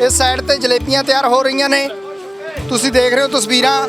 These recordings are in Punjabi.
ਇਸ ਸਾਈਡ ਤੇ ਜਲੇਬੀਆਂ ਤਿਆਰ ਹੋ ਰਹੀਆਂ ਨੇ। ਤੁਸੀਂ ਦੇਖ ਰਹੇ ਹੋ ਤਸਵੀਰਾਂ।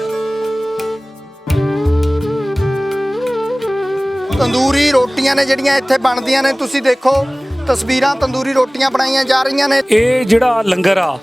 ਤੰਦੂਰੀ ਰੋਟੀਆਂ ਨੇ ਜਿਹੜੀਆਂ ਇੱਥੇ ਬਣਦੀਆਂ ਨੇ। ਤੁਸੀਂ ਦੇਖੋ, ਤਸਵੀਰਾਂ ਤੰਦੂਰੀ ਰੋਟੀਆਂ ਬਣਾਈਆਂ ਜਾ ਰਹੀਆਂ ਨੇ। ਇਹ ਜਿਹੜਾ ਲੰਗਰ ਆ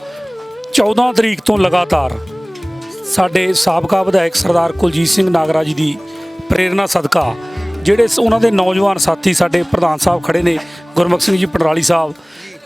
14 ਤਰੀਕ ਤੋਂ ਲਗਾਤਾਰ ਸਾਡੇ ਸਾਬਕਾ ਵਿਧਾਇਕ ਸਰਦਾਰ ਕੁਲਜੀਤ ਸਿੰਘ ਨਾਗਰਾ ਜੀ ਦੀ ਪ੍ਰੇਰਣਾ ਸਦਕਾ, ਜਿਹੜੇ ਸ- ਉਹਨਾਂ ਦੇ ਨੌਜਵਾਨ ਸਾਥੀ ਸਾਡੇ ਪ੍ਰਧਾਨ ਸਾਹਿਬ ਖੜੇ ਨੇ, ਗੁਰਮੁਖ ਸਿੰਘ ਜੀ ਪਟਰਾਲੀ ਸਾਹਿਬ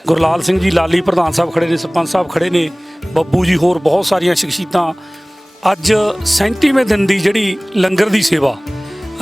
ਗੁਰਲਾਲ ਸਿੰਘ ਜੀ ਲਾਲੀ ਪ੍ਰਧਾਨ ਸਾਹਿਬ ਖੜੇ ਨੇ, ਸਰਪੰਚ ਸਾਹਿਬ ਖੜੇ ਨੇ, ਬੱਬੂ ਜੀ ਹੋਰ ਬਹੁਤ ਸਾਰੀਆਂ ਸ਼ਖਸੀਅਤਾਂ। ਅੱਜ 37ਵੇਂ ਦਿਨ ਦੀ ਜਿਹੜੀ ਲੰਗਰ ਦੀ ਸੇਵਾ,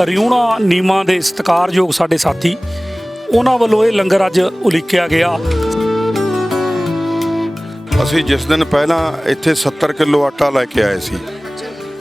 ਰਿਊਣਾ ਨੀਮਾ ਦੇ ਸਤਿਕਾਰਯੋਗ ਸਾਡੇ ਸਾਥੀ, ਉਹਨਾਂ ਵੱਲੋਂ ਇਹ ਲੰਗਰ ਅੱਜ ਉਲੀਕਿਆ ਗਿਆ। ਅਸੀਂ ਜਿਸ ਦਿਨ ਪਹਿਲਾਂ ਇੱਥੇ 70 ਕਿਲੋ ਆਟਾ ਲੈ ਕੇ ਆਏ ਸੀ,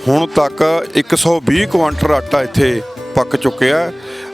ਹੁਣ ਤੱਕ 120 ਕੁਆਂਟਲ ਆਟਾ ਇੱਥੇ ਪੱਕ ਚੁੱਕਿਆ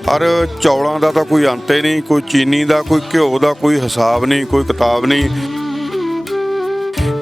ਔਰ ਚੌਲਾਂ ਦਾ ਤਾਂ ਕੋਈ ਅੰਤ ਹੀ ਨਹੀਂ, ਕੋਈ ਚੀਨੀ ਦਾ, ਕੋਈ ਘਿਓ ਦਾ, ਕੋਈ ਹਿਸਾਬ ਨਹੀਂ, ਕੋਈ ਕਿਤਾਬ ਨਹੀਂ।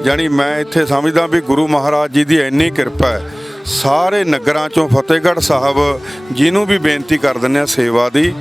ਜਾਣੀ ਮੈਂ ਇੱਥੇ ਸਮਝਦਾ ਵੀ ਗੁਰੂ ਮਹਾਰਾਜ ਜੀ ਦੀ ਇੰਨੀ ਕਿਰਪਾ ਹੈ। ਸਾਰੇ ਨਗਰਾਂ ਚੋਂ ਫਤਿਹਗੜ੍ਹ ਸਾਹਿਬ ਜਿਹਨੂੰ ਵੀ ਬੇਨਤੀ ਕਰ ਦਿੰਦੇ ਆ ਸੇਵਾ ਦੀ,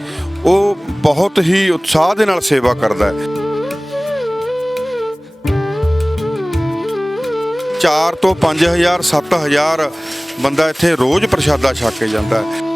ਉਹ ਬਹੁਤ ਹੀ ਉਤਸ਼ਾਹ ਦੇ ਨਾਲ ਸੇਵਾ ਕਰਦਾ ਹੈ। 4 ਤੋਂ 5000 7000 ਬੰਦਾ ਇੱਥੇ ਰੋਜ਼ ਪ੍ਰਸ਼ਾਦਾ ਛਕ ਕੇ ਜਾਂਦਾ ਹੈ।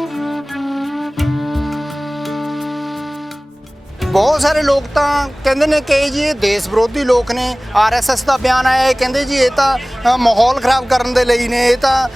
ਬਹੁਤ ਸਾਰੇ ਲੋਕ ਤਾਂ ਕਹਿੰਦੇ ਨੇ ਕਿ ਜੀ ਇਹ ਦੇਸ਼ ਵਿਰੋਧੀ ਲੋਕ ਨੇ, ਆਰਐਸਐਸ ਦਾ ਬਿਆਨ ਆਇਆ ਇਹ ਕਹਿੰਦੇ ਜੀ ਇਹ ਤਾਂ ਮਾਹੌਲ ਖਰਾਬ ਕਰਨ ਦੇ ਲਈ ਨੇ, ਇਹ ਤਾਂ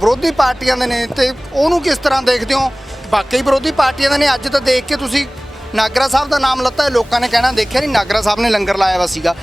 ਵਿਰੋਧੀ ਪਾਰਟੀਆਂ ਦੇ ਨੇ, ਤੇ ਉਹਨੂੰ ਕਿਸ ਤਰ੍ਹਾਂ ਦੇਖਦੇ ਹੋ? ਬਾਕੀ ਵਿਰੋਧੀ ਪਾਰਟੀਆਂ ਦੇ ਨੇ, ਅੱਜ ਤਾਂ ਦੇਖ ਕੇ ਤੁਸੀਂ ਨਾਗਰਾ ਸਾਹਿਬ ਦਾ ਨਾਮ ਲੱਤਾ ਲੋਕਾਂ ਨੇ ਕਹਿਣਾ ਦੇਖਿਆ ਨਹੀਂ, ਨਾਗਰਾ ਸਾਹਿਬ ਨੇ ਲੰਗਰ ਲਾਇਆ ਵਾ ਸੀਗਾ।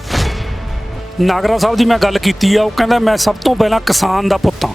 ਨਾਗਰਾ ਸਾਹਿਬ ਦੀ ਮੈਂ ਗੱਲ ਕੀਤੀ ਆ, ਉਹ ਕਹਿੰਦਾ ਮੈਂ ਸਭ ਤੋਂ ਪਹਿਲਾਂ ਕਿਸਾਨ ਦਾ ਪੁੱਤ ਹਾਂ।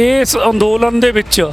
ਇਸ ਅੰਦੋਲਨ ਦੇ ਵਿੱਚ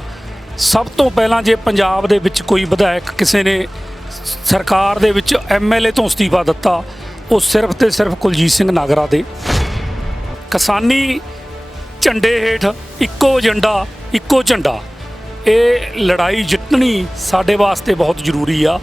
ਸਭ ਤੋਂ ਪਹਿਲਾਂ ਜੇ ਪੰਜਾਬ ਦੇ ਵਿੱਚ ਕੋਈ ਵਿਧਾਇਕ ਕਿਸੇ ਨੇ ਸਰਕਾਰ ਦੇ ਵਿੱਚ ਐਮਐਲਏ ਤੋਂ ਅਸਤੀਫਾ ਦਿੱਤਾ, ਉਹ ਸਿਰਫ ਤੇ ਸਿਰਫ ਕੁਲਜੀਤ ਸਿੰਘ ਨਾਗਰਾ ਦੇ। ਕਿਸਾਨੀ ਝੰਡੇ ਹੇਠ ਇੱਕੋ ਏਜੰਡਾ, ਇੱਕੋ ਝੰਡਾ। ਇਹ ਲੜਾਈ ਜਿੱਤਣੀ ਸਾਡੇ ਵਾਸਤੇ ਬਹੁਤ ਜ਼ਰੂਰੀ ਆ।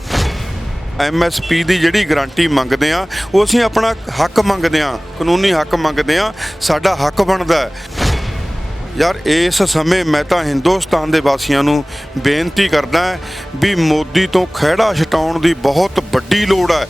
ਐਮਐਸਪੀ ਦੀ ਜਿਹੜੀ ਗਾਰੰਟੀ ਮੰਗਦੇ ਆ, ਉਹ ਅਸੀਂ ਆਪਣਾ ਹੱਕ ਮੰਗਦੇ ਆ, ਕਾਨੂੰਨੀ ਹੱਕ ਮੰਗਦੇ ਆ, ਸਾਡਾ ਹੱਕ ਬਣਦਾ ਹੈ। ਯਾਰ ਇਸ ਸਮੇਂ ਮੈਂ ਤਾਂ ਹਿੰਦੁਸਤਾਨ ਦੇ ਵਾਸੀਆਂ ਨੂੰ ਬੇਨਤੀ ਕਰਦਾ ਵੀ ਮੋਦੀ ਤੋਂ ਖਹਿੜਾ ਛਟਾਉਣ ਦੀ ਬਹੁਤ ਵੱਡੀ ਲੋੜ ਹੈ।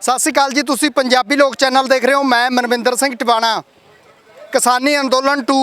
ਸਤਿ ਸ਼੍ਰੀ ਅਕਾਲ ਜੀ, ਤੁਸੀਂ ਪੰਜਾਬੀ ਲੋਕ ਚੈਨਲ ਦੇਖ ਰਹੇ ਹੋ, ਮੈਂ ਮਨਵਿੰਦਰ ਸਿੰਘ ਟਿਵਾਣਾ। ਕਿਸਾਨੀ ਅੰਦੋਲਨ 2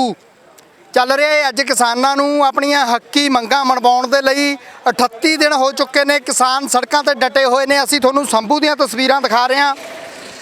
ਚੱਲ ਰਿਹਾ ਹੈ। ਅੱਜ ਕਿਸਾਨਾਂ ਨੂੰ ਆਪਣੀਆਂ ਹੱਕੀ ਮੰਗਾਂ ਮਨਵਾਉਣ ਦੇ ਲਈ 38 ਦਿਨ ਹੋ ਚੁੱਕੇ ਨੇ। ਕਿਸਾਨ ਸੜਕਾਂ ਤੇ ਡਟੇ ਹੋਏ ਨੇ। ਅਸੀਂ ਤੁਹਾਨੂੰ ਸੰਭੂ ਦੀਆਂ ਤਸਵੀਰਾਂ ਦਿਖਾ ਰਹੇ ਹਾਂ।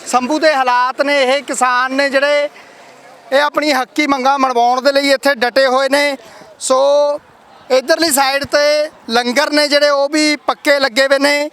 ਸੰਭੂ ਦੇ ਹਾਲਾਤ ਨੇ ਇਹ ਕਿਸਾਨ ਨੇ ਜਿਹੜੇ ਇਹ ਆਪਣੀ ਹੱਕੀ ਮੰਗਾਂ ਮਨਵਾਉਣ ਦੇ ਲਈ ਇੱਥੇ ਡਟੇ ਹੋਏ ਨੇ। ਸੋ ਇਧਰਲੀ ਸਾਈਡ ਤੇ ਲੰਗਰ ਨੇ ਜਿਹੜੇ ਉਹ ਵੀ ਪੱਕੇ ਲੱਗੇ ਹੋਏ ਨੇ।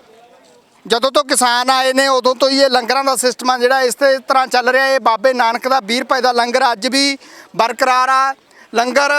ਜਦੋਂ ਤੋਂ ਕਿਸਾਨ ਆਏ ਨੇ, ਉਦੋਂ ਤੋਂ ਹੀ ਇਹ ਲੰਗਰਾਂ ਦਾ ਸਿਸਟਮ ਆ ਜਿਹੜਾ ਇਸ ਤੇ ਤਰ੍ਹਾਂ ਚੱਲ ਰਿਹਾ। ਇਹ ਬਾਬੇ ਨਾਨਕ ਦਾ 20 ਰੁਪਏ ਦਾ ਲੰਗਰ ਅੱਜ ਵੀ ਬਰਕਰਾਰ ਆ। ਲੰਗਰ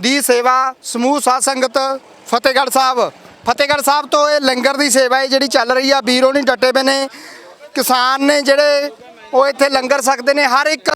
ਦੀ ਸੇਵਾ ਸਮੂਹ ਸਾਧ ਸੰਗਤ ਫਤਿਹਗੜ੍ਹ ਸਾਹਿਬ ਫਤਿਹਗੜ੍ਹ ਸਾਹਿਬ ਤੋਂ ਇਹ ਲੰਗਰ ਦੀ ਸੇਵਾ ਹੈ ਜਿਹੜੀ ਚੱਲ ਰਹੀ ਆ, ਵੀਰੋ ਨਹੀਂ ਡਟੇ ਪਏ ਨੇ। ਕਿਸਾਨ ਨੇ ਜਿਹੜੇ ਉਹ ਇੱਥੇ ਲੰਗਰ ਸਕਦੇ ਨੇ, ਹਰ ਇੱਕ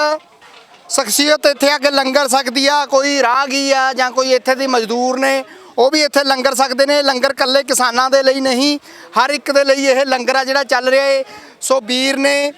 ਸ਼ਖਸੀਅਤ ਇੱਥੇ ਆ ਕੇ ਲੰਗਰ ਸਕਦੀ ਆ ਕੋਈ ਰਾਹਗੀ ਆ ਜਾਂ ਕੋਈ ਇੱਥੇ ਦੀ ਮਜ਼ਦੂਰ ਨੇ ਉਹ ਵੀ ਇੱਥੇ ਲੰਗਰ ਸਕਦੇ ਨੇ। ਲੰਗਰ ਕੱਲੇ ਕਿਸਾਨਾਂ ਦੇ ਲਈ ਨਹੀਂ ਹਰ ਇੱਕ ਦੇ ਲਈ ਇਹ ਲੰਗਰ ਆ ਜਿਹੜਾ ਚੱਲ ਰਿਹਾ ਏ। ਸੋ ਵੀਰ ਨੇ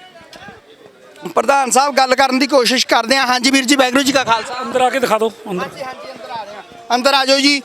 ਪ੍ਰਧਾਨ ਸਾਹਿਬ ਗੱਲ ਕਰਨ ਦੀ ਕੋਸ਼ਿਸ਼ ਕਰਦੇ ਆ। ਹਾਂਜੀ ਵੀਰ ਜੀ ਵਾਹਿਗੁਰੂ ਜੀ ਕਾ ਖਾਲਸਾ। ਅੰਦਰ ਆ ਕੇ ਦਿਖਾ ਦਿਓ ਅੰਦਰ। ਹਾਂਜੀ ਹਾਂਜੀ ਅੰਦਰ ਆ ਰਹੇ ਆ। ਅੰਦਰ ਆ ਜਾਓ ਜੀ।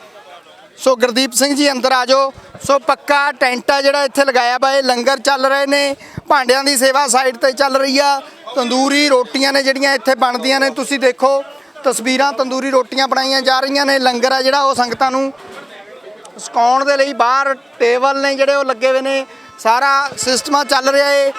ਸੋ ਗੁਰਦੀਪ ਸਿੰਘ ਜੀ ਅੰਦਰ ਆ ਜਾਓ। ਸੋ ਪੱਕਾ ਟੈਂਟ ਆ ਜਿਹੜਾ ਇੱਥੇ ਲਗਾਇਆ ਵਾ ਇਹ ਲੰਗਰ ਚੱਲ ਰਹੇ ਨੇ। ਭਾਂਡਿਆਂ ਦੀ ਸੇਵਾ ਸਾਈਡ ਤੇ ਚੱਲ ਰਹੀ ਆ। ਤੰਦੂਰੀ ਰੋਟੀਆਂ ਨੇ ਜਿਹੜੀਆਂ ਇੱਥੇ ਬਣਦੀਆਂ ਨੇ, ਤੁਸੀਂ ਦੇਖੋ, ਤਸਵੀਰਾਂ ਤੰਦੂਰੀ ਰੋਟੀਆਂ ਬਣਾਈਆਂ ਜਾ ਰਹੀਆਂ ਨੇ। ਲੰਗਰ ਆ ਜਿਹੜਾ, ਉਹ ਸੰਗਤਾਂ ਨੂੰ ਸਕਾਉਣ ਦੇ ਲਈ ਬਾਹਰ ਟੇਬਲ ਨੇ ਜਿਹੜੇ, ਉਹ ਲੱਗੇ ਹੋਏ ਨੇ। ਸਾਰਾ ਸਿਸਟਮ ਚੱਲ ਰਿਹਾ ਏ।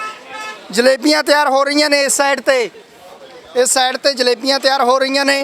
ਜਲੇਬੀਆਂ ਤਿਆਰ ਹੋ ਰਹੀਆਂ ਨੇ ਇਸ ਸਾਈਡ ਤੇ। ਇਸ ਸਾਈਡ ਤੇ ਜਲੇਬੀਆਂ ਤਿਆਰ ਹੋ ਰਹੀਆਂ ਨੇ।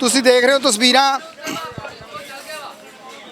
ਤੁਸੀਂ ਦੇਖ ਰਹੇ ਹੋ ਤਸਵੀਰਾਂ।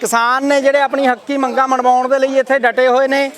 ਕਿਸਾਨ ਨੇ ਜਿਹੜੇ ਆਪਣੀ ਹੱਕੀ ਮੰਗਾਂ ਮਨਵਾਉਣ ਦੇ ਲਈ ਇੱਥੇ ਡਟੇ ਹੋਏ ਨੇ।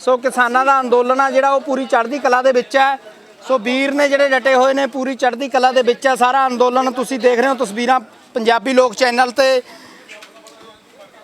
ਸੋ ਕਿਸਾਨਾਂ ਦਾ ਅੰਦੋਲਨ ਆ ਜਿਹੜਾ, ਉਹ ਪੂਰੀ ਚੜ੍ਹਦੀ ਕਲਾ ਦੇ ਵਿੱਚ ਹੈ। ਸੋ ਵੀਰ ਨੇ ਜਿਹੜੇ ਡਟੇ ਹੋਏ ਨੇ, ਪੂਰੀ ਚੜ੍ਹਦੀ ਕਲਾ ਦੇ ਵਿੱਚ ਆ। ਸਾਰਾ ਅੰਦੋਲਨ ਤੁਸੀਂ ਦੇਖ ਰਹੇ ਹੋ ਤਸਵੀਰਾਂ ਪੰਜਾਬੀ ਲੋਕ ਚੈਨਲ ਤੇ।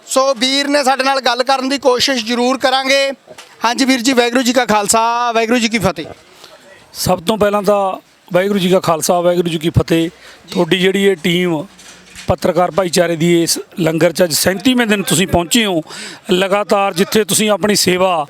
ਸੋ ਵੀਰ ਨੇ ਸਾਡੇ ਨਾਲ ਗੱਲ ਕਰਨ ਦੀ ਕੋਸ਼ਿਸ਼ ਜ਼ਰੂਰ ਕਰਾਂਗੇ। ਹਾਂਜੀ ਵੀਰ ਜੀ, ਵਾਹਿਗੁਰੂ ਜੀ ਕਾ ਖਾਲਸਾ, ਵਾਹਿਗੁਰੂ ਜੀ ਕੀ ਫਤਿਹ। ਸਭ ਤੋਂ ਪਹਿਲਾਂ ਤਾਂ ਵਾਹਿਗੁਰੂ ਜੀ ਕਾ ਖਾਲਸਾ, ਵਾਹਿਗੁਰੂ ਜੀ ਕੀ ਫਤਿਹ। ਤੁਹਾਡੀ ਜਿਹੜੀ ਇਹ ਟੀਮ, ਪੱਤਰਕਾਰ ਭਾਈਚਾਰੇ ਦੀ ਇਸ ਲੰਗਰ 'ਚ ਅੱਜ 37ਵੇਂ ਦਿਨ ਤੁਸੀਂ ਪਹੁੰਚੇ ਹੋ। ਲਗਾਤਾਰ ਜਿੱਥੇ ਤੁਸੀਂ ਆਪਣੀ ਸੇਵਾ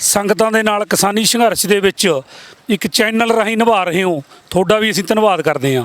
ਸੰਗਤਾਂ ਦੇ ਨਾਲ ਕਿਸਾਨੀ ਸੰਘਰਸ਼ ਦੇ ਵਿੱਚ ਇੱਕ ਚੈਨਲ ਰਾਹੀਂ ਨਿਭਾ ਰਹੇ ਹੋ। ਤੁਹਾਡਾ ਵੀ ਅਸੀਂ ਧੰਨਵਾਦ ਕਰਦੇ ਹਾਂ।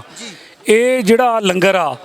ਇਹ ਜਿਹੜਾ ਲੰਗਰ ਆ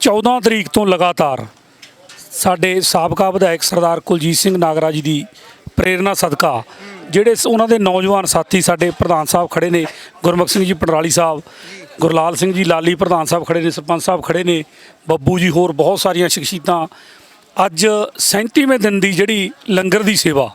14 ਤਰੀਕ ਤੋਂ ਲਗਾਤਾਰ ਸਾਡੇ ਸਾਬਕਾ ਵਿਧਾਇਕ ਸਰਦਾਰ ਕੁਲਜੀਤ ਸਿੰਘ ਨਾਗਰਾ ਜੀ ਦੀ ਪ੍ਰੇਰਣਾ ਸਦਕਾ ਜਿਹੜੇ ਉਹਨਾਂ ਦੇ ਨੌਜਵਾਨ ਸਾਥੀ ਸਾਡੇ ਪ੍ਰਧਾਨ ਸਾਹਿਬ ਖੜੇ ਨੇ ਗੁਰਮੁਖ ਸਿੰਘ ਜੀ ਪੰਡਰਾਲੀ ਸਾਹਿਬ ਗੁਰਲਾਲ ਸਿੰਘ ਜੀ ਲਾਲੀ ਪ੍ਰਧਾਨ ਸਾਹਿਬ ਖੜੇ ਨੇ ਸਰਪੰਚ ਸਾਹਿਬ ਖੜੇ ਨੇ ਬੱਬੂ ਜੀ ਹੋਰ ਬਹੁਤ ਸਾਰੀਆਂ ਸ਼ਖਸੀਅਤਾਂ। ਅੱਜ 37ਵੇਂ ਦਿਨ ਦੀ ਜਿਹੜੀ ਲੰਗਰ ਦੀ ਸੇਵਾ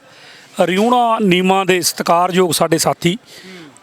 ਰਿਉਣਾ ਨੀਮਾ ਦੇ ਸਤਿਕਾਰਯੋਗ ਸਾਡੇ ਸਾਥੀ,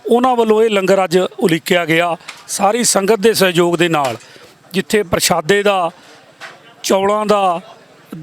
ਉਹਨਾਂ ਵੱਲੋਂ ਇਹ ਲੰਗਰ ਅੱਜ ਉਲੀਕਿਆ ਗਿਆ। ਸਾਰੀ ਸੰਗਤ ਦੇ ਸਹਿਯੋਗ ਦੇ ਨਾਲ, ਜਿੱਥੇ ਪ੍ਰਸ਼ਾਦੇ ਦਾ, ਚੌਲਾਂ ਦਾ,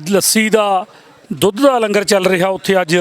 ਲੱਸੀ ਦਾ, ਦੁੱਧ ਦਾ ਲੰਗਰ ਚੱਲ ਰਿਹਾ, ਉੱਥੇ ਅੱਜ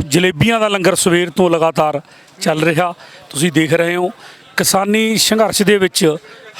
ਜਲੇਬੀਆਂ ਦਾ ਲੰਗਰ ਸਵੇਰ ਤੋਂ ਲਗਾਤਾਰ ਚੱਲ ਰਿਹਾ। ਤੁਸੀਂ ਦੇਖ ਰਹੇ ਹੋ, ਕਿਸਾਨੀ ਸੰਘਰਸ਼ ਦੇ ਵਿੱਚ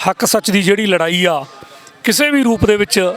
ਹੱਕ ਸੱਚ ਦੀ ਜਿਹੜੀ ਲੜਾਈ ਆ, ਕਿਸੇ ਵੀ ਰੂਪ ਦੇ ਵਿੱਚ,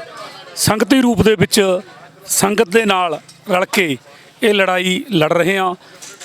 ਸੰਗਤੀ ਰੂਪ ਦੇ ਵਿੱਚ ਸੰਗਤ ਦੇ ਨਾਲ ਰਲ ਕੇ ਇਹ ਲੜਾਈ ਲੜ ਰਹੇ ਹਾਂ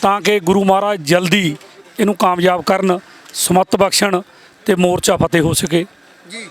ਤਾਂ ਕਿ ਗੁਰੂ ਮਹਾਰਾਜ ਜਲਦੀ ਇਹਨੂੰ ਕਾਮਯਾਬ ਕਰਨ, ਸਮੱਤ ਬਖਸ਼ਣ ਤੇ ਮੋਰਚਾ ਫਤਿਹ ਹੋ ਸਕੇ। ਜੀ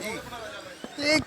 ਜੀ। ਤੇ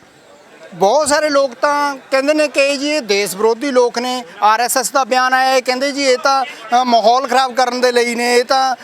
ਬਹੁਤ ਸਾਰੇ ਲੋਕ ਤਾਂ ਕਹਿੰਦੇ ਨੇ ਕਿ ਜੀ ਇਹ ਦੇਸ਼ ਵਿਰੋਧੀ ਲੋਕ ਨੇ ਆਰਐਸਐਸ ਦਾ ਬਿਆਨ ਆਇਆ ਇਹ ਕਹਿੰਦੇ ਜੀ ਇਹ ਤਾਂ ਮਾਹੌਲ ਖਰਾਬ ਕਰਨ ਦੇ ਲਈ ਨੇ, ਇਹ ਤਾਂ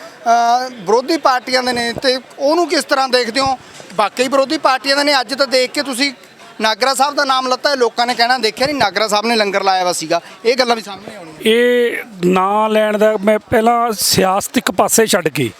ਵਿਰੋਧੀ ਪਾਰਟੀਆਂ ਦੇ ਨੇ ਤੇ ਉਹਨੂੰ ਕਿਸ ਤਰ੍ਹਾਂ ਦੇਖਦੇ ਹੋ? ਬਾਕੀ ਵਿਰੋਧੀ ਪਾਰਟੀਆਂ ਦੇ ਨੇ, ਅੱਜ ਤਾਂ ਦੇਖ ਕੇ ਤੁਸੀਂ ਨਾਗਰਾ ਸਾਹਿਬ ਦਾ ਨਾਮ ਲੱਤਾ ਲੋਕਾਂ ਨੇ ਕਹਿਣਾ ਦੇਖਿਆ ਨਹੀਂ ਨਾਗਰਾ ਸਾਹਿਬ ਨੇ ਲੰਗਰ ਲਾਇਆ ਵਾ ਸੀਗਾ। ਇਹ ਗੱਲਾਂ ਵੀ ਸਾਹਮਣੇ ਆਉਣੀਆਂ। ਇਹ ਨਾਂ ਲੈਣ ਦਾ ਮੈਂ ਪਹਿਲਾਂ ਸਿਆਸਤ ਇੱਕ ਪਾਸੇ ਛੱਡ ਕੇ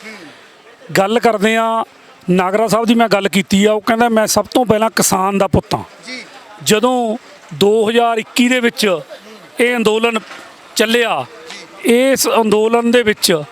ਗੱਲ ਕਰਦੇ ਆ ਨਾਗਰਾ ਸਾਹਿਬ ਦੀ ਮੈਂ ਗੱਲ ਕੀਤੀ ਆ ਉਹ ਕਹਿੰਦਾ ਮੈਂ ਸਭ ਤੋਂ ਪਹਿਲਾਂ ਕਿਸਾਨ ਦਾ ਪੁੱਤ ਜੀ। ਜਦੋਂ 2021 ਦੇ ਵਿੱਚ ਇਹ ਅੰਦੋਲਨ ਚੱਲਿਆ ਇਸ ਅੰਦੋਲਨ ਦੇ ਵਿੱਚ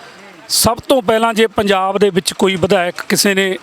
ਸਭ ਤੋਂ ਪਹਿਲਾਂ ਜੇ ਪੰਜਾਬ ਦੇ ਵਿੱਚ ਕੋਈ ਵਿਧਾਇਕ ਕਿਸੇ ਨੇ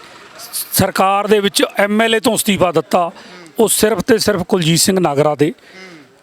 ਸਰਕਾਰ ਦੇ ਵਿੱਚ ਐਮਐਲਏ ਤੋਂ ਅਸਤੀਫਾ ਦਿੱਤਾ ਉਹ ਸਿਰਫ ਤੇ ਸਿਰਫ ਕੁਲਜੀਤ ਸਿੰਘ ਨਾਗਰਾ ਦੇ।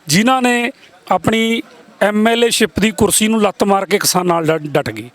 ਜਿਨ੍ਹਾਂ ਨੇ ਆਪਣੀ ਐਮਐਲਏਸ਼ਿਪ ਦੀ ਕੁਰਸੀ ਨੂੰ ਲੱਤ ਮਾਰ ਕੇ ਕਿਸਾਨਾਂ ਨਾਲ ਡਟ- ਡਟ ਗਏ।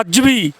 ਅੱਜ ਵੀ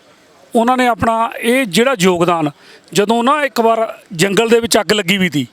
ਉਹਨਾਂ ਨੇ ਆਪਣਾ ਇਹ ਜਿਹੜਾ ਯੋਗਦਾਨ, ਜਦੋਂ ਨਾ ਇੱਕ ਵਾਰ ਜੰਗਲ ਦੇ ਵਿੱਚ ਅੱਗ ਲੱਗੀ ਵੀ ਤੀ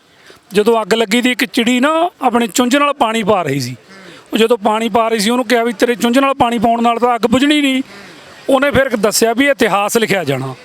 ਜਦੋਂ ਅੱਗ ਲੱਗੀ ਦੀ ਇੱਕ ਚਿੜੀ ਨਾ ਆਪਣੇ ਚੁੰਝ ਨਾਲ ਪਾਣੀ ਪਾ ਰਹੀ ਸੀ। ਉਹ ਜਦੋਂ ਪਾਣੀ ਪਾ ਰਹੀ ਸੀ, ਉਹਨੂੰ ਕਿਹਾ ਵੀ ਤੇਰੇ ਚੁੰਝ ਨਾਲ ਪਾਣੀ ਪਾਉਣ ਨਾਲ ਤਾਂ ਅੱਗ ਬੁਝਣੀ ਨਹੀਂ। ਉਹਨੇ ਫਿਰ ਦੱਸਿਆ ਵੀ ਇਤਿਹਾਸ ਲਿਖਿਆ ਜਾਣਾ।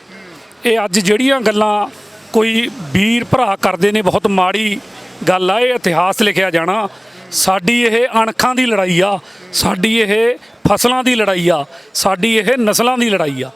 ਇਹ ਅੱਜ ਜਿਹੜੀਆਂ ਗੱਲਾਂ ਕੋਈ ਵੀਰ ਭਰਾ ਕਰਦੇ ਨੇ, ਬਹੁਤ ਮਾੜੀ ਗੱਲ ਆ, ਇਹ ਇਤਿਹਾਸ ਲਿਖਿਆ ਜਾਣਾ। ਸਾਡੀ ਇਹ ਅਣਖਾਂ ਦੀ ਲੜਾਈ ਆ, ਸਾਡੀ ਇਹ ਫਸਲਾਂ ਦੀ ਲੜਾਈ ਆ, ਸਾਡੀ ਇਹ ਨਸਲਾਂ ਦੀ ਲੜਾਈ ਆ।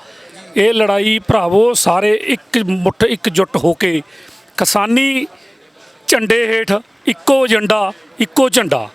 ਇਹ ਲੜਾਈ ਭਰਾਵੋ, ਸਾਰੇ ਇੱਕ ਮੁੱਠ ਇੱਕ ਜੁੱਟ ਹੋ ਕੇ ਕਿਸਾਨੀ ਝੰਡੇ ਹੇਠ ਇੱਕੋ ਏਜੰਡਾ, ਇੱਕੋ ਝੰਡਾ।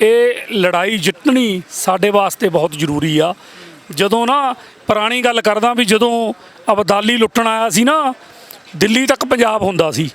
ਇਹ ਲੜਾਈ ਜਿੱਤਣੀ ਸਾਡੇ ਵਾਸਤੇ ਬਹੁਤ ਜ਼ਰੂਰੀ ਆ। ਜਦੋਂ ਨਾ ਪੁਰਾਣੀ ਗੱਲ ਕਰਦਾ ਵੀ ਜਦੋਂ ਅਬਦਾਲੀ ਲੁੱਟਣ ਆਇਆ ਸੀ ਨਾ ਦਿੱਲੀ ਤੱਕ ਪੰਜਾਬ ਹੁੰਦਾ ਸੀ।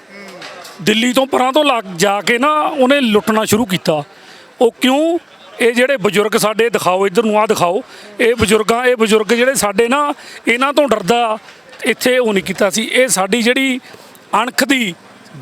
ਦਿੱਲੀ ਤੋਂ ਪਰਾਂ ਤੋਂ ਲੱਗ ਜਾ ਕੇ ਨਾ ਉਹਨੇ ਲੁੱਟਣਾ ਸ਼ੁਰੂ ਕੀਤਾ। ਉਹ ਕਿਉਂ? ਇਹ ਜਿਹੜੇ ਬਜ਼ੁਰਗ ਸਾਡੇ ਦਿਖਾਓ, ਇੱਧਰ ਨੂੰ ਆ ਦਿਖਾਓ। ਇਹ ਬਜ਼ੁਰਗਾਂ, ਇਹ ਬਜ਼ੁਰਗ ਜਿਹੜੇ ਸਾਡੇ ਨਾ, ਇਹਨਾਂ ਤੋਂ ਡਰਦਾ ਇੱਥੇ ਉਹ ਨਹੀਂ ਕੀਤਾ ਸੀ। ਇਹ ਸਾਡੀ ਜਿਹੜੀ ਅਣਖ ਦੀ,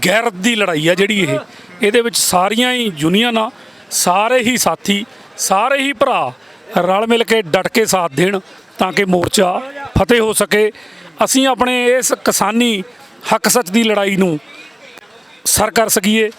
ਗੈਰਤ ਦੀ ਲੜਾਈ ਆ ਜਿਹੜੀ ਇਹ, ਇਹਦੇ ਵਿੱਚ ਸਾਰੀਆਂ ਹੀ ਯੂਨੀਅਨਾਂ ਸਾਰੇ ਹੀ ਸਾਥੀ, ਸਾਰੇ ਹੀ ਭਰਾ ਰਲ ਮਿਲ ਕੇ ਡਟ ਕੇ ਸਾਥ ਦੇਣ ਤਾਂ ਕਿ ਮੋਰਚਾ ਫਤਿਹ ਹੋ ਸਕੇ। ਅਸੀਂ ਆਪਣੇ ਇਸ ਕਿਸਾਨੀ ਹੱਕ ਸੱਚ ਦੀ ਲੜਾਈ ਨੂੰ ਸਰ ਕਰ ਸਕੀਏ।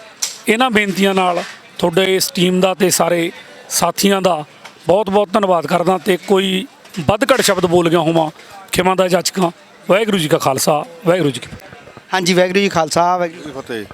ਇਹਨਾਂ ਬੇਨਤੀਆਂ ਨਾਲ ਤੁਹਾਡੇ ਇਸ ਟੀਮ ਦਾ ਤੇ ਸਾਰੇ ਸਾਥੀਆਂ ਦਾ ਬਹੁਤ ਬਹੁਤ ਧੰਨਵਾਦ ਕਰਦਾ ਤੇ ਕੋਈ ਵੱਧ ਘੱਟ ਸ਼ਬਦ ਬੋਲ ਗਿਆ ਹੋਵਾਂ ਖਿਮਾ ਦਾ ਜਾਚਕਾਂ। ਵਾਹਿਗੁਰੂ ਜੀ ਕਾ ਖਾਲਸਾ ਵਾਹਿਗੁਰੂ ਜੀ ਕੀ ਫਤਿਹ। ਹਾਂਜੀ ਵਾਹਿਗੁਰੂ ਜੀ ਖਾਲਸਾ ਵਾਹਿਗੁਰੂ ਜੀ ਫਤਿਹ।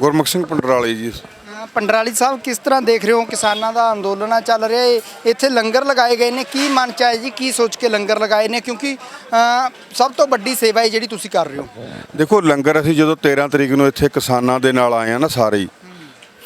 ਗੁਰਮੁਖ ਸਿੰਘ ਪੰਡਰਾਲੀ ਜੀ। ਪੰਡਰਾਲੀ ਸਾਹਿਬ ਕਿਸ ਤਰ੍ਹਾਂ ਦੇਖ ਰਹੇ ਹੋ ਕਿਸਾਨਾਂ ਦਾ ਅੰਦੋਲਨ ਆ ਚੱਲ ਰਿਹਾ ਏ? ਇੱਥੇ ਲੰਗਰ ਲਗਾਏ ਗਏ ਨੇ। ਕੀ ਮਨ ਚ ਆਇਆ ਜੀ? ਕੀ ਸੋਚ ਕੇ ਲੰਗਰ ਲਗਾਏ ਨੇ? ਕਿਉਂਕਿ ਅ, ਸਭ ਤੋਂ ਵੱਡੀ ਸੇਵਾ ਹੈ ਜਿਹੜੀ ਤੁਸੀਂ ਕਰ ਰਹੇ ਹੋ। ਦੇਖੋ ਲੰਗਰ ਅਸੀਂ ਜਦੋਂ 13 ਤਰੀਕ ਨੂੰ ਇੱਥੇ ਕਿਸਾਨਾਂ ਦੇ ਨਾਲ ਆਏ ਆ ਨਾ ਸਾਰੇ ਹੀ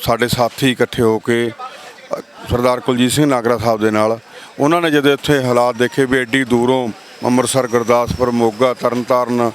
ਸਾਡੇ ਸਾਥੀ ਇਕੱਠੇ ਹੋ ਕੇ ਅ, ਸਰਦਾਰ ਕੁਲਜੀਤ ਸਿੰਘ ਨਾਗਰਾ ਸਾਹਿਬ ਦੇ ਨਾਲ ਉਹਨਾਂ ਨੇ ਜਦੋਂ ਇੱਥੇ ਹਾਲਾਤ ਦੇਖੇ ਵੀ ਐਡੀ ਦੂਰੋਂ ਅੰਮ੍ਰਿਤਸਰ ਗੁਰਦਾਸਪੁਰ ਮੋਗਾ ਤਰਨਤਾਰਨ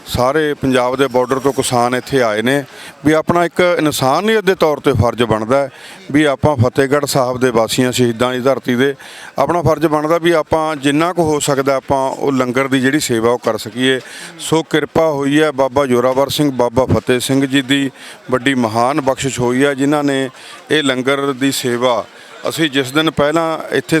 ਸਾਰੇ ਪੰਜਾਬ ਦੇ ਬਾਰਡਰ ਤੋਂ ਕਿਸਾਨ ਇੱਥੇ ਆਏ ਨੇ ਵੀ ਆਪਣਾ ਇੱਕ ਇਨਸਾਨੀਅਤ ਦੇ ਤੌਰ ਤੇ ਫਰਜ਼ ਬਣਦਾ ਵੀ ਆਪਾਂ ਫਤਿਹਗੜ੍ਹ ਸਾਹਿਬ ਦੇ ਵਾਸੀਆਂ ਸ਼ਹੀਦਾਂ ਦੀ ਧਰਤੀ ਦੇ ਆਪਣਾ ਫਰਜ਼ ਬਣਦਾ ਵੀ ਆਪਾਂ ਜਿੰਨਾ ਕੁ ਹੋ ਸਕਦਾ ਆਪਾਂ ਉਹ ਲੰਗਰ ਦੀ ਜਿਹੜੀ ਸੇਵਾ ਉਹ ਕਰ ਸਕੀਏ। ਸੋ ਕਿਰਪਾ ਹੋਈ ਹੈ ਬਾਬਾ ਜੋਰਾਵਰ ਸਿੰਘ ਬਾਬਾ ਫਤਿਹ ਸਿੰਘ ਜੀ ਦੀ ਵੱਡੀ ਮਹਾਨ ਬਖਸ਼ਿਸ਼ ਹੋਈ ਹੈ ਜਿਨ੍ਹਾਂ ਨੇ ਇਹ ਲੰਗਰ ਦੀ ਸੇਵਾ ਅਸੀਂ ਜਿਸ ਦਿਨ ਪਹਿਲਾਂ ਇੱਥੇ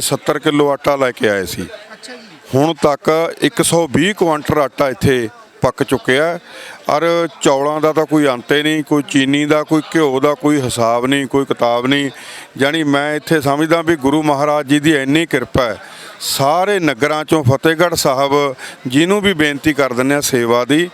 70 ਕਿਲੋ ਆਟਾ ਲੈ ਕੇ ਆਏ ਸੀ। ਹੁਣ ਤੱਕ 120 ਕੁਆਂਟਲ ਆਟਾ ਇੱਥੇ ਪੱਕ ਚੁੱਕਿਆ ਔਰ ਚੌਲਾਂ ਦਾ ਤਾਂ ਕੋਈ ਅੰਤ ਹੀ ਨਹੀਂ, ਕੋਈ ਚੀਨੀ ਦਾ, ਕੋਈ ਘਿਓ ਦਾ ਕੋਈ ਹਿਸਾਬ ਨਹੀਂ, ਕੋਈ ਕਿਤਾਬ ਨਹੀਂ। ਜਾਣੀ ਮੈਂ ਇੱਥੇ ਸਮਝਦਾ ਵੀ ਗੁਰੂ ਮਹਾਰਾਜ ਜੀ ਦੀ ਇੰਨੀ ਕਿਰਪਾ ਹੈ। ਸਾਰੇ ਨਗਰਾਂ ਚੋਂ ਫਤਿਹਗੜ੍ਹ ਸਾਹਿਬ ਜਿਹਨੂੰ ਵੀ ਬੇਨਤੀ ਕਰ ਦਿੰਦੇ ਆ ਸੇਵਾ ਦੀ,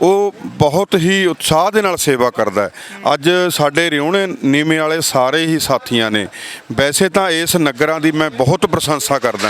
ਉਹ ਬਹੁਤ ਹੀ ਉਤਸ਼ਾਹ ਦੇ ਨਾਲ ਸੇਵਾ ਕਰਦਾ ਹੈ। ਅੱਜ ਸਾਡੇ ਰਿਉਣੇ ਨੀਵੇਂ ਵਾਲੇ ਸਾਰੇ ਹੀ ਸਾਥੀਆਂ ਨੇ। ਵੈਸੇ ਤਾਂ ਇਸ ਨਗਰਾਂ ਦੀ ਮੈਂ ਬਹੁਤ ਪ੍ਰਸ਼ੰਸਾ ਕਰਦਾ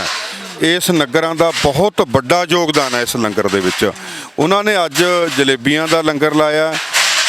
ਇਸ ਨਗਰਾਂ ਦਾ ਬਹੁਤ ਵੱਡਾ ਯੋਗਦਾਨ ਹੈ ਇਸ ਲੰਗਰ ਦੇ ਵਿੱਚ। ਉਹਨਾਂ ਨੇ ਅੱਜ ਜਲੇਬੀਆਂ ਦਾ ਲੰਗਰ ਲਾਇਆ।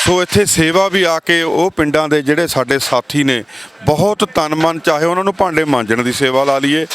ਸੋ ਇੱਥੇ ਸੇਵਾ ਵੀ ਆ ਕੇ ਉਹ ਪਿੰਡਾਂ ਦੇ ਜਿਹੜੇ ਸਾਡੇ ਸਾਥੀ ਨੇ, ਬਹੁਤ ਤਨ ਮਨ ਚਾਹੇ ਉਹਨਾਂ ਨੂੰ ਭਾਂਡੇ ਮਾਂਜਣ ਦੀ ਸੇਵਾ ਲਾ ਲਈਏ,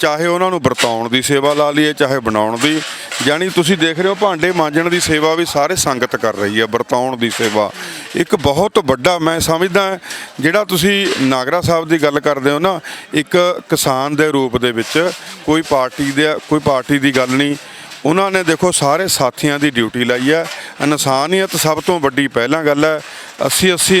ਚਾਹੇ ਉਹਨਾਂ ਨੂੰ ਵਰਤਾਉਣ ਦੀ ਸੇਵਾ ਲਾ ਲਈਏ, ਚਾਹੇ ਬਣਾਉਣ ਦੀ। ਯਾਨੀ ਤੁਸੀਂ ਦੇਖ ਰਹੇ ਹੋ ਭਾਂਡੇ ਮਾਂਜਣ ਦੀ ਸੇਵਾ ਵੀ ਸਾਰੇ ਸੰਗਤ ਕਰ ਰਹੀ ਹੈ, ਵਰਤਾਉਣ ਦੀ ਸੇਵਾ। ਇੱਕ ਬਹੁਤ ਵੱਡਾ ਮੈਂ ਸਮਝਦਾ ਜਿਹੜਾ ਤੁਸੀਂ ਨਾਗਰਾ ਸਾਹਿਬ ਦੀ ਗੱਲ ਕਰਦੇ ਹੋ ਨਾ, ਇੱਕ ਕਿਸਾਨ ਦੇ ਰੂਪ ਦੇ ਵਿੱਚ ਕੋਈ ਪਾਰਟੀ ਦੇ, ਕੋਈ ਪਾਰਟੀ ਦੀ ਗੱਲ ਨਹੀਂ। ਉਹਨਾਂ ਨੇ ਦੇਖੋ ਸਾਰੇ ਸਾਥੀਆਂ ਦੀ ਡਿਊਟੀ ਲਾਈ ਹੈ। ਇਨਸਾਨੀਅਤ ਸਭ ਤੋਂ ਵੱਡੀ ਪਹਿਲਾਂ ਗੱਲ ਹੈ। 80 80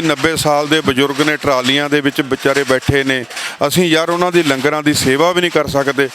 90 ਸਾਲ ਦੇ ਬਜ਼ੁਰਗ ਨੇ ਟਰਾਲੀਆਂ ਦੇ ਵਿੱਚ ਵਿਚਾਰੇ ਬੈਠੇ ਨੇ। ਅਸੀਂ ਯਾਰ ਉਹਨਾਂ ਦੀ ਲੰਗਰਾਂ ਦੀ ਸੇਵਾ ਵੀ ਨਹੀਂ ਕਰ ਸਕਦੇ।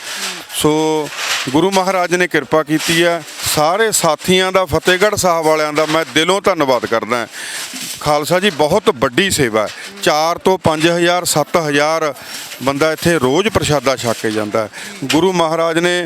ਸੋ ਗੁਰੂ ਮਹਾਰਾਜ ਨੇ ਕਿਰਪਾ ਕੀਤੀ ਹੈ। ਸਾਰੇ ਸਾਥੀਆਂ ਦਾ, ਫਤਿਹਗੜ੍ਹ ਸਾਹਿਬ ਵਾਲਿਆਂ ਦਾ ਮੈਂ ਦਿਲੋਂ ਧੰਨਵਾਦ ਕਰਦਾ ਖਾਲਸਾ ਜੀ, ਬਹੁਤ ਵੱਡੀ ਸੇਵਾ ਹੈ। 4 ਤੋਂ 5000 7000 ਬੰਦਾ ਇੱਥੇ ਰੋਜ਼ ਪ੍ਰਸ਼ਾਦਾ ਛਕ ਕੇ ਜਾਂਦਾ ਗੁਰੂ ਮਹਾਰਾਜ ਨੇ,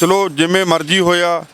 ਚਲੋ ਜਿਵੇਂ ਮਰਜ਼ੀ ਹੋਇਆ,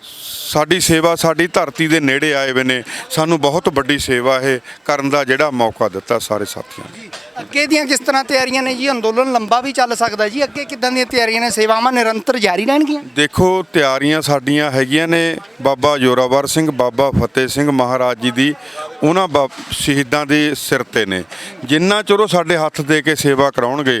ਸਾਡੀ ਸੇਵਾ ਸਾਡੀ ਧਰਤੀ ਦੇ ਨੇੜੇ ਆਏ ਵੇ ਨੇ। ਸਾਨੂੰ ਬਹੁਤ ਵੱਡੀ ਸੇਵਾ ਇਹ ਕਰਨ ਦਾ ਜਿਹੜਾ ਮੌਕਾ ਦਿੱਤਾ ਸਾਰੇ ਸਾਥੀਆਂ ਨੇ। ਅੱਗੇ ਦੀਆਂ ਕਿਸ ਤਰ੍ਹਾਂ ਤਿਆਰੀਆਂ ਨੇ ਜੀ? ਅੰਦੋਲਨ ਲੰਬਾ ਵੀ ਚੱਲ ਸਕਦਾ ਜੀ। ਅੱਗੇ ਕਿੱਦਾਂ ਦੀਆਂ ਤਿਆਰੀਆਂ ਨੇ? ਸੇਵਾਵਾਂ ਨਿਰੰਤਰ ਜਾਰੀ ਰਹਿਣਗੀਆਂ? ਦੇਖੋ, ਤਿਆਰੀਆਂ ਸਾਡੀਆਂ ਹੈਗੀਆਂ ਨੇ ਬਾਬਾ ਜੋਰਾਵਰ ਸਿੰਘ, ਬਾਬਾ ਫਤਿਹ ਸਿੰਘ ਮਹਾਰਾਜ ਜੀ ਦੀ। ਉਹਨਾਂ ਬਾ- ਸ਼ਹੀਦਾਂ ਦੇ ਸਿਰ ਤੇ ਨੇ। ਜਿੰਨਾ ਚਿਰ ਉਹ ਸਾਡੇ ਹੱਥ ਦੇ ਕੇ ਸੇਵਾ ਕਰਾਉਣਗੇ,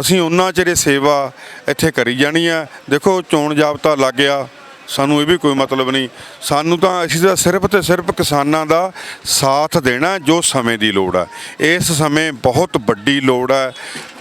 ਅਸੀਂ ਉਹਨਾਂ ਚਿਰ ਇਹ ਸੇਵਾ ਇੱਥੇ ਕਰੀ ਜਾਣੀ ਆ। ਦੇਖੋ ਚੋਣ ਜਾਬਤਾ ਲੱਗ ਗਿਆ। ਸਾਨੂੰ ਇਹ ਵੀ ਕੋਈ ਮਤਲਬ ਨਹੀਂ। ਸਾਨੂੰ ਤਾਂ ਅਸੀਂ ਤਾਂ ਸਿਰਫ ਤੇ ਸਿਰਫ ਕਿਸਾਨਾਂ ਦਾ ਸਾਥ ਦੇਣਾ ਜੋ ਸਮੇਂ ਦੀ ਲੋੜ ਹੈ ਇਸ ਸਮੇਂ ਬਹੁਤ ਵੱਡੀ ਲੋੜ ਹੈ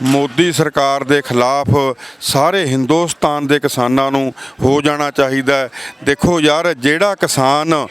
ਮੋਦੀ ਸਰਕਾਰ ਦੇ ਖਿਲਾਫ ਸਾਰੇ ਹਿੰਦੁਸਤਾਨ ਦੇ ਕਿਸਾਨਾਂ ਨੂੰ ਹੋ ਜਾਣਾ ਚਾਹੀਦਾ ਦੇਖੋ ਯਾਰ, ਜਿਹੜਾ ਕਿਸਾਨ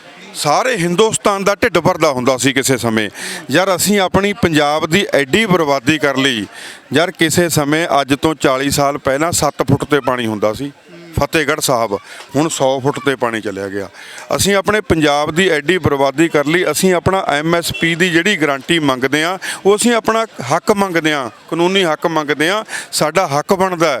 ਸਾਰੇ ਹਿੰਦੁਸਤਾਨ ਦਾ ਢਿੱਡ ਭਰਦਾ ਹੁੰਦਾ ਸੀ ਕਿਸੇ ਸਮੇਂ। ਯਾਰ, ਅਸੀਂ ਆਪਣੀ ਪੰਜਾਬ ਦੀ ਐਡੀ ਬਰਬਾਦੀ ਕਰ ਲਈ। ਯਾਰ, ਕਿਸੇ ਸਮੇਂ ਅੱਜ ਤੋਂ 40 ਸਾਲ ਪਹਿਲਾਂ 7 ਫੁੱਟ ਤੇ ਪਾਣੀ ਹੁੰਦਾ ਸੀ। ਫਤਿਹਗੜ੍ਹ ਸਾਹਿਬ, ਹੁਣ 100 ਫੁੱਟ ਤੇ ਪਾਣੀ ਚਲਿਆ ਗਿਆ। ਅਸੀਂ ਆਪਣੇ ਪੰਜਾਬ ਦੀ ਐਡੀ ਬਰਬਾਦੀ ਕਰ ਲਈ, ਅਸੀਂ ਆਪਣਾ ਐਮਐਸਪੀ ਦੀ ਜਿਹੜੀ ਗਾਰੰਟੀ ਮੰਗਦੇ ਆ ਉਹ ਅਸੀਂ ਆਪਣਾ ਹੱਕ ਮੰਗਦੇ ਆ ਕਾਨੂੰਨੀ ਹੱਕ ਮੰਗਦੇ ਆ ਸਾਡਾ ਹੱਕ ਬਣਦਾ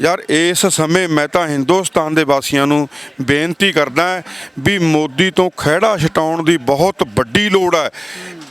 ਯਾਰ, ਇਸ ਸਮੇਂ ਮੈਂ ਤਾਂ ਹਿੰਦੁਸਤਾਨ ਦੇ ਵਾਸੀਆਂ ਨੂੰ ਬੇਨਤੀ ਕਰਦਾ ਵੀ ਮੋਦੀ ਤੋਂ ਖਹਿੜਾ ਛਟਾਉਣ ਦੀ ਬਹੁਤ ਵੱਡੀ ਲੋੜ ਹੈ।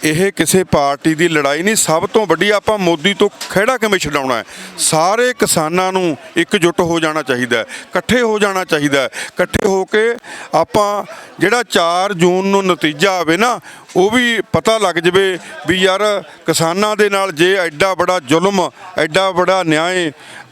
ਇਹ ਕਿਸੇ ਪਾਰਟੀ ਦੀ ਲੜਾਈ ਨਹੀਂ। ਸਭ ਤੋਂ ਵੱਡੀ ਆਪਾਂ ਮੋਦੀ ਤੋਂ ਖਹਿੜਾ ਕਿਵੇਂ ਛਡਾਉਣਾ ਹੈ? ਸਾਰੇ ਕਿਸਾਨਾਂ ਨੂੰ ਇਕਜੁੱਟ ਹੋ ਜਾਣਾ ਚਾਹੀਦਾ ਹੈ। ਇਕੱਠੇ ਹੋ ਜਾਣਾ ਚਾਹੀਦਾ ਹੈ। ਇਕੱਠੇ ਹੋ ਕੇ ਆਪਾਂ ਜਿਹੜਾ 4 ਜੂਨ ਨੂੰ ਨਤੀਜਾ ਆਵੇ ਨਾ, ਉਹ ਵੀ ਪਤਾ ਲੱਗ ਜਵੇ ਵੀ ਯਾਰ ਕਿਸਾਨਾਂ ਦੇ ਨਾਲ ਜੇ ਐਡਾ ਬੜਾ ਜ਼ੁਲਮ, ਐਡਾ ਬੜਾ ਨਿਆਂ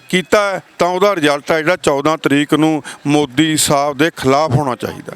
ਕੀਤਾ ਤਾਂ ਉਹਦਾ ਰਿਜ਼ਲਟ ਹੈ ਜਿਹੜਾ 14 ਤਰੀਕ ਨੂੰ ਮੋਦੀ ਸਾਹਿਬ ਦੇ ਖਿਲਾਫ ਹੋਣਾ ਚਾਹੀਦਾ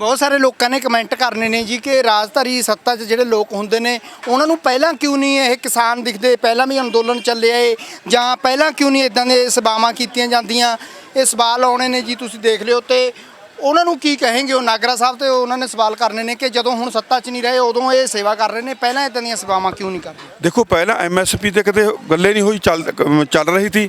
ਬਹੁਤ ਸਾਰੇ ਲੋਕਾਂ ਨੇ ਕਮੈਂਟ ਕਰਨੇ ਨੇ ਜੀ ਕਿ ਰਾਜਧਾਰੀ ਸੱਤਾ 'ਚ ਜਿਹੜੇ ਲੋਕ ਹੁੰਦੇ ਨੇ, ਉਹਨਾਂ ਨੂੰ ਪਹਿਲਾਂ ਕਿਉਂ ਨਹੀਂ ਇਹ ਕਿਸਾਨ ਦਿਖਦੇ? ਪਹਿਲਾਂ ਵੀ ਅੰਦੋਲਨ ਚੱਲਿਆ ਏ ਜਾਂ ਪਹਿਲਾਂ ਕਿਉਂ ਨਹੀਂ ਇਦਾਂ ਦੇ ਸਭਾਵਾਂ ਕੀਤੀਆਂ ਜਾਂਦੀਆਂ? ਇਹ ਸਵਾਲ ਆਉਣੇ ਨੇ ਜੀ, ਤੁਸੀਂ ਦੇਖ ਲਿਓ ਤੇ ਉਹਨਾਂ ਨੂੰ ਕੀ ਕਹੇਂਗੇ? ਉਹ ਨਾਗਰਾ ਸਾਹਿਬ ਤੇ ਉਹਨਾਂ ਨੇ ਸਵਾਲ ਕਰਨੇ ਨੇ ਕਿ ਜਦੋਂ ਹੁਣ ਸੱਤਾ 'ਚ ਨਹੀਂ ਰਹੇ ਉਦੋਂ ਇਹ ਸੇਵਾ ਕਰ ਰਹੇ ਨੇ। ਪਹਿਲਾਂ ਇਦਾਂ ਦੀਆਂ ਸਭਾਵਾਂ ਕਿਉਂ ਨਹੀਂ ਕਰਦੇ? ਦੇਖੋ ਪਹਿਲਾਂ ਐਮਐਸਪੀ ਤੇ ਕਦੇ ਗੱਲੇ ਨਹੀਂ ਹੋਈ ਚੱਲ ਚੱਲ ਰਹੀ ਸੀ।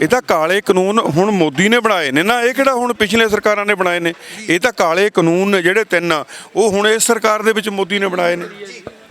ਇਹ ਤਾਂ ਕਾਲੇ ਕਾਨੂੰਨ ਹੁਣ ਮੋਦੀ ਨੇ ਬਣਾਏ ਨੇ ਨਾ। ਇਹ ਕਿਹੜਾ ਹੁਣ ਪਿਛਲੇ ਸਰਕਾਰਾਂ ਨੇ ਬਣਾਏ ਨੇ? ਇਹ ਤਾਂ ਕਾਲੇ ਕਾਨੂੰਨ ਨੇ ਜਿਹੜੇ ਤਿੰਨ ਉਹ ਹੁਣ ਇਸ ਸਰਕਾਰ ਦੇ ਵਿੱਚ ਮੋਦੀ ਨੇ ਬਣਾਏ ਨੇ।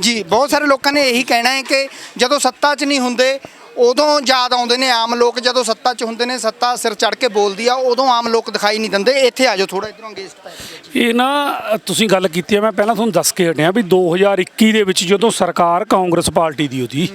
ਜੀ ਬਹੁਤ ਸਾਰੇ ਲੋਕਾਂ ਨੇ ਇਹੀ ਕਹਿਣਾ ਹੈ ਕਿ ਜਦੋਂ ਸੱਤਾ 'ਚ ਨਹੀਂ ਹੁੰਦੇ ਉਦੋਂ ਯਾਦ ਆਉਂਦੇ ਨੇ ਆਮ ਲੋਕ, ਜਦੋਂ ਸੱਤਾ 'ਚ ਹੁੰਦੇ ਨੇ, ਸੱਤਾ ਸਿਰ ਚੜ ਕੇ ਬੋਲਦੀ ਆ, ਉਦੋਂ ਆਮ ਲੋਕ ਦਿਖਾਈ ਨਹੀਂ ਦਿੰਦੇ। ਇੱਥੇ ਆ ਜਾਓ ਥੋੜਾ ਇਧਰੋਂ ਗੇਸਟ ਪੈ ਇਹ ਨਾ, ਤੁਸੀਂ ਗੱਲ ਕੀਤੀ ਹੈ ਮੈਂ ਪਹਿਲਾਂ ਤੁਹਾਨੂੰ ਦੱਸ ਕੇ ਹਟਿਆ ਵੀ 2021 ਦੇ ਵਿੱਚ ਜਦੋਂ ਸਰਕਾਰ ਕਾਂਗਰਸ ਪਾਰਟੀ ਦੀ ਉਹਦੀ,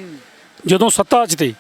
ਜਦੋਂ ਸੱਤਾ 'ਚ ਤੇ,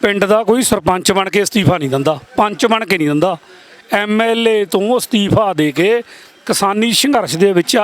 ਪਿੰਡ ਦਾ ਕੋਈ ਸਰਪੰਚ ਬਣ ਕੇ ਅਸਤੀਫਾ ਨਹੀਂ ਦਿੰਦਾ, ਪੰਚ ਬਣ ਕੇ ਨਹੀਂ ਦਿੰਦਾ ਐਮਐਲਏ ਤੋਂ ਅਸਤੀਫਾ ਦੇ ਕੇ ਕਿਸਾਨੀ ਸੰਘਰਸ਼ ਦੇ ਵਿੱਚ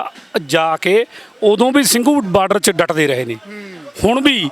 ਜਾ ਕੇ ਉਦੋਂ ਵੀ ਸਿੰਘੂ ਬਾਰਡਰ 'ਚ ਡਟਦੇ ਰਹੇ ਨੇ। ਹੁਣ ਵੀ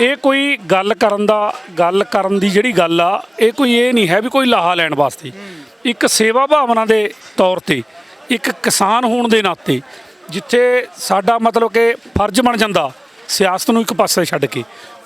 ਇਹ ਕੋਈ ਗੱਲ ਕਰਨ ਦਾ, ਗੱਲ ਕਰਨ ਦੀ ਜਿਹੜੀ ਗੱਲ ਆ, ਇਹ ਕੋਈ ਇਹ ਨਹੀਂ ਹੈ ਵੀ ਕੋਈ ਲਾਹਾ ਲੈਣ ਵਾਸਤੇ। ਇੱਕ ਸੇਵਾ ਭਾਵਨਾ ਦੇ ਤੌਰ ਤੇ, ਇੱਕ ਕਿਸਾਨ ਹੋਣ ਦੇ ਨਾਤੇ, ਜਿੱਥੇ ਸਾਡਾ ਮਤਲਬ ਕਿ ਫਰਜ਼ ਬਣ ਜਾਂਦਾ ਸਿਆਸਤ ਨੂੰ ਇੱਕ ਪਾਸੇ ਛੱਡ ਕੇ,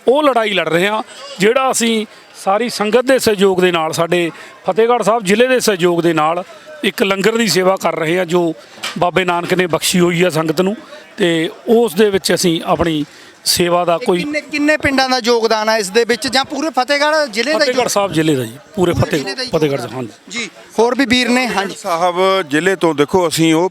ਉਹ ਲੜਾਈ ਲੜ ਰਹੇ ਹਾਂ, ਜਿਹੜਾ ਅਸੀਂ ਸਾਰੀ ਸੰਗਤ ਦੇ ਸਹਿਯੋਗ ਦੇ ਨਾਲ, ਸਾਡੇ ਫਤਿਹਗੜ੍ਹ ਸਾਹਿਬ ਜ਼ਿਲ੍ਹੇ ਦੇ ਸਹਿਯੋਗ ਦੇ ਨਾਲ ਇੱਕ ਲੰਗਰ ਦੀ ਸੇਵਾ ਕਰ ਰਹੇ ਹਾਂ, ਜੋ ਬਾਬੇ ਨਾਨਕ ਨੇ ਬਖਸ਼ੀ ਹੋਈ ਆ ਸੰਗਤ ਨੂੰ, ਤੇ ਉਸ ਦੇ ਵਿੱਚ ਅਸੀਂ ਆਪਣੀ ਸੇਵਾ ਦਾ ਕੋਈ ਕਿੰਨੇ ਕਿੰਨੇ ਪਿੰਡਾਂ ਦਾ ਯੋਗਦਾਨ ਹੈ ਇਸ ਦੇ ਵਿੱਚ ਜਾਂ ਪੂਰੇ ਫਤਿਹਗੜ੍ਹ ਜ਼ਿਲ੍ਹੇ ਦਾ ਫਤਿਹਗੜ੍ਹ ਸਾਹਿਬ ਜ਼ਿਲ੍ਹੇ ਦਾ ਜੀ ਪੂਰੇ ਪੂਰੇ ਫਤਿਹ ਜ਼ਿਲ੍ਹੇ ਦਾ ਹੀ ਫਤਿਹਗੜ੍ਹ। ਹਾਂਜੀ। ਜੀ ਹੋਰ ਵੀ ਵੀਰ ਨੇ? ਹਾਂਜੀ। ਸਾਹਿਬ ਜ਼ਿਲ੍ਹੇ ਤੋਂ ਦੇਖੋ ਅਸੀਂ ਉਹ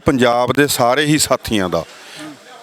ਪੰਜਾਬ ਦੇ ਸਾਰੇ ਹੀ ਸਾਥੀਆਂ ਦਾ।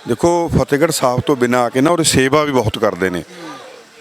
ਦੇਖੋ ਫਤਿਹਗੜ੍ਹ ਸਾਹਿਬ ਤੋਂ ਬਿਨਾਂ ਆ ਕੇ ਨਾ ਉਹਦੀ ਸੇਵਾ ਵੀ ਬਹੁਤ ਕਰਦੇ ਨੇ।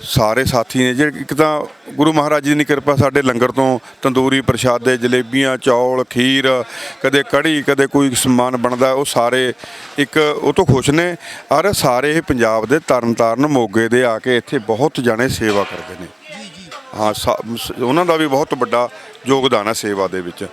ਸਾਰੇ ਸਾਥੀ ਨੇ ਜਿਹੜੇ ਇੱਕ ਤਾਂ ਗੁਰੂ ਮਹਾਰਾਜ ਜੀ ਦੀ ਕਿਰਪਾ ਸਾਡੇ ਲੰਗਰ ਤੋਂ ਤੰਦੂਰੀ ਪ੍ਰਸ਼ਾਦੇ ਜਲੇਬੀਆਂ ਚੌਲ ਖੀਰ ਕਦੇ ਕੜੀ ਕਦੇ ਕੋਈ ਸਮਾਨ ਬਣਦਾ ਉਹ ਸਾਰੇ ਇੱਕ ਉਹ ਤੋਂ ਖੁਸ਼ ਨੇ। ਔਰ ਸਾਰੇ ਹੀ ਪੰਜਾਬ ਦੇ ਤਰਨਤਾਰਨ ਮੋਗੇ ਦੇ ਆ ਕੇ ਇੱਥੇ ਬਹੁਤ ਜਾਣੇ ਸੇਵਾ ਕਰਦੇ ਨੇ। ਹਾਂ ਉਹਨਾਂ ਦਾ ਵੀ ਬਹੁਤ ਵੱਡਾ ਯੋਗਦਾਨ ਹੈ ਸੇਵਾ ਦੇ ਵਿੱਚ।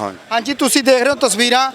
ਹਾਂ। ਹਾਂਜੀ ਤੁਸੀਂ ਦੇਖ ਰਹੇ ਹੋ ਤਸਵੀਰਾਂ।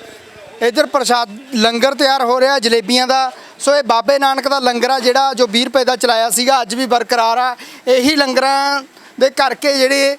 ਇੱਧਰ ਪ੍ਰਸ਼ਾਦ ਲੰਗਰ ਤਿਆਰ ਹੋ ਰਿਹਾ ਜਲੇਬੀਆਂ ਦਾ। ਸੋ ਇਹ ਬਾਬੇ ਨਾਨਕ ਦਾ ਲੰਗਰ ਆ ਜਿਹੜਾ ਜੋ 20 ਰੁਪਏ ਦਾ ਚਲਾਇਆ ਸੀਗਾ, ਅੱਜ ਵੀ ਬਰਕਰਾਰ ਆ। ਇਹੀ ਲੰਗਰਾਂ ਦੇ ਕਰਕੇ ਜਿਹੜੇ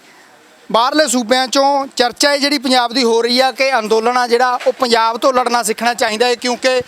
ਬਾਹਰਲੇ ਸੂਬਿਆਂ ਚੋਂ ਚਰਚਾ ਹੈ ਜਿਹੜੀ ਪੰਜਾਬ ਦੀ ਹੋ ਰਹੀ ਆ ਕਿ ਅੰਦੋਲਨ ਆ ਜਿਹੜਾ, ਉਹ ਪੰਜਾਬ ਤੋਂ ਲੜਨਾ ਸਿੱਖਣਾ ਚਾਹੀਦਾ ਹੈ, ਕਿਉਂਕਿ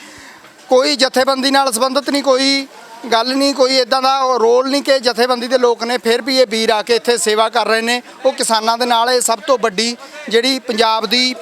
ਕੋਈ ਜਥੇਬੰਦੀ ਨਾਲ ਸੰਬੰਧਿਤ ਨਹੀਂ, ਕੋਈ ਗੱਲ ਨਹੀਂ, ਕੋਈ ਇਦਾਂ ਦਾ ਰੋਲ ਨਹੀਂ ਕਿ ਜਥੇਬੰਦੀ ਦੇ ਲੋਕ ਨੇ ਫਿਰ ਵੀ ਇਹ ਵੀਰ ਆ ਕੇ ਇੱਥੇ ਸੇਵਾ ਕਰ ਰਹੇ ਨੇ। ਉਹ ਕਿਸਾਨਾਂ ਦੇ ਨਾਲ ਇਹ ਸਭ ਤੋਂ ਵੱਡੀ ਜਿਹੜੀ ਪੰਜਾਬ ਦੀ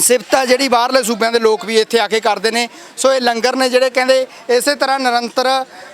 ਸਿਫਤ ਆ ਜਿਹੜੀ ਬਾਹਰਲੇ ਸੂਬਿਆਂ ਦੇ ਲੋਕ ਵੀ ਇੱਥੇ ਆ ਕੇ ਕਰਦੇ ਨੇ। ਸੋ ਇਹ ਲੰਗਰ ਨੇ ਜਿਹੜੇ ਕਹਿੰਦੇ ਇਸੇ ਤਰ੍ਹਾਂ ਨਿਰੰਤਰ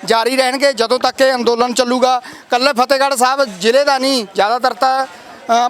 ਜਾਰੀ ਰਹਿਣਗੇ ਜਦੋਂ ਤੱਕ ਇਹ ਅੰਦੋਲਨ ਚੱਲੂਗਾ। ਕੱਲੇ ਫਤਿਹਗੜ੍ਹ ਸਾਹਿਬ ਜ਼ਿਲ੍ਹੇ ਦਾ ਨਹੀਂ, ਜ਼ਿਆਦਾਤਰ ਤਾਂ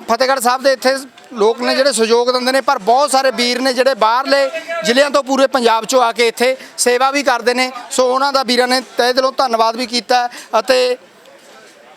ਫਤਿਹਗੜ੍ਹ ਸਾਹਿਬ ਦੇ ਇੱਥੇ ਲੋਕ ਨੇ ਜਿਹੜੇ ਸਹਿਯੋਗ ਦਿੰਦੇ ਨੇ, ਪਰ ਬਹੁਤ ਸਾਰੇ ਵੀਰ ਨੇ ਜਿਹੜੇ ਬਾਹਰਲੇ ਜ਼ਿਲ੍ਹਿਆਂ ਤੋਂ ਪੂਰੇ ਪੰਜਾਬ ਚੋਂ ਆ ਕੇ ਇੱਥੇ ਸੇਵਾ ਵੀ ਕਰਦੇ ਨੇ। ਸੋ ਉਹਨਾਂ ਦਾ ਵੀਰਾਂ ਨੇ ਤਹਿ ਦਿਲੋਂ ਧੰਨਵਾਦ ਵੀ ਕੀਤਾ ਅਤੇ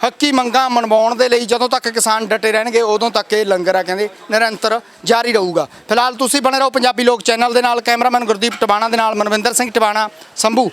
ਹੱਕੀ ਮੰਗਾਂ ਮਨਵਾਉਣ ਦੇ ਲਈ ਜਦੋਂ ਤੱਕ ਕਿਸਾਨ ਡਟੇ ਰਹਿਣਗੇ, ਉਦੋਂ ਤੱਕ ਇਹ ਲੰਗਰ ਆ ਕਹਿੰਦੇ, ਨਿਰੰਤਰ ਜਾਰੀ ਰਹੂਗਾ। ਫਿਲਹਾਲ ਤੁਸੀਂ ਬਣੇ ਰਹੋ ਪੰਜਾਬੀ ਲੋਕ ਚੈਨਲ ਦੇ ਨਾਲ, ਕੈਮਰਾਮੈਨ ਗੁਰਦੀਪ ਟਵਾਣਾ ਦੇ ਨਾਲ, ਮਨਵਿੰਦਰ ਸਿੰਘ ਟਵਾਣਾ, ਸੰਭੂ।